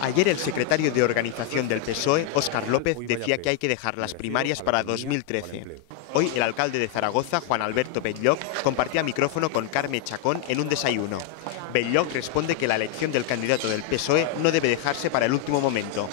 Ayer el secretario de organización del PSOE, Óscar López, decía que hay que dejar las primarias para 2013. Hoy el alcalde de Zaragoza, Juan Alberto Belloc, compartía micrófono con Carme Chacón en un desayuno. Belloc responde que la elección del candidato del PSOE no debe dejarse para el último momento.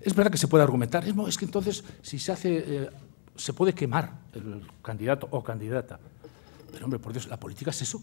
Es verdad que se puede argumentar, es que entonces si se hace, eh, se puede quemar el candidato o candidata. Pero hombre, por Dios, la política es eso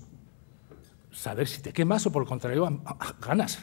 saber si te quemas o por el contrario ganas.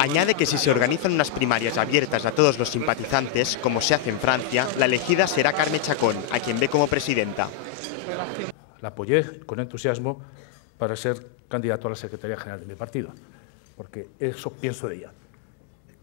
Añade que si se organizan unas primarias abiertas a todos los simpatizantes, como se hace en Francia, la elegida será Carme Chacón, a quien ve como presidenta. La apoyé con entusiasmo para ser candidato a la Secretaría General de mi partido, porque eso pienso de ella,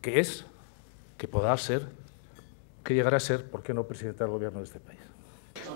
que es, que podrá ser, que llegará a ser, ¿por qué no, presidenta del gobierno de este país?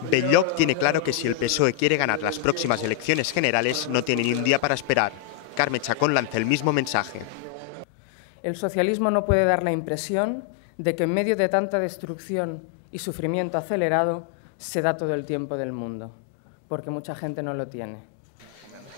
Belloc tiene claro que si el PSOE quiere ganar las próximas elecciones generales, no tiene ni un día para esperar. Carmen Chacón lanza el mismo mensaje. El socialismo no puede dar la impresión de que en medio de tanta destrucción y sufrimiento acelerado se da todo el tiempo del mundo, porque mucha gente no lo tiene.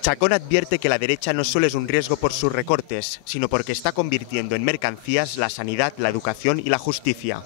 Chacón advierte que la derecha no solo es un riesgo por sus recortes, sino porque está convirtiendo en mercancías la sanidad, la educación y la justicia.